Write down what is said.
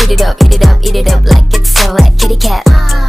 Eat it up, eat it up, eat it up like it's so hot, kitty cat.